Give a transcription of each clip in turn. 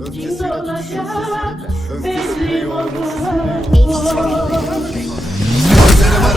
Öfkesiyle tutuşuyor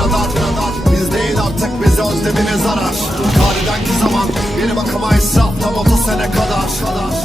adat Biz değil artık bizi özlemine zarar Tarihten ki zaman Yeni bakıma israf tam 30 sene kadar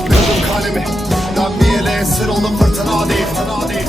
Kırdım kalemi Ben bir ele esir oldum fırtına değil Fırtına değil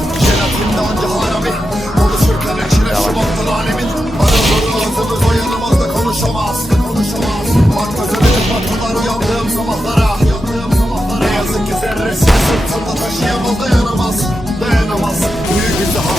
Çanta taşıyamaz dayanamaz Dayanamaz. Büyük izdiham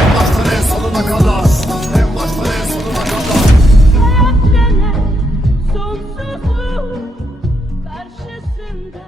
En baştan en sonuna kadar. En baştan en sonuna kadar. Sebzeler sonsuzluğun karşısında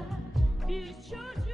bir çocuk.